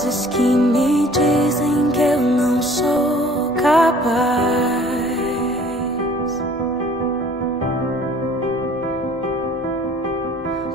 vozes que me dizem que eu não sou capaz.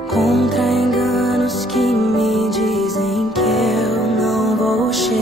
Contra enganos que me dizem que eu não vou chegar.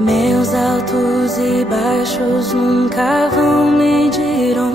Meus altos e baixos nunca vão medir o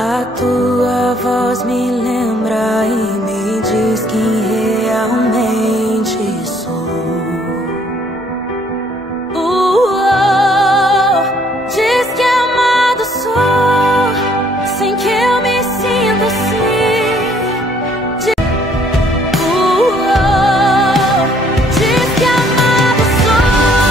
A tua voz me lembra e me diz quem realmente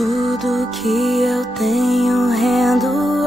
Tudo que eu tenho rendo.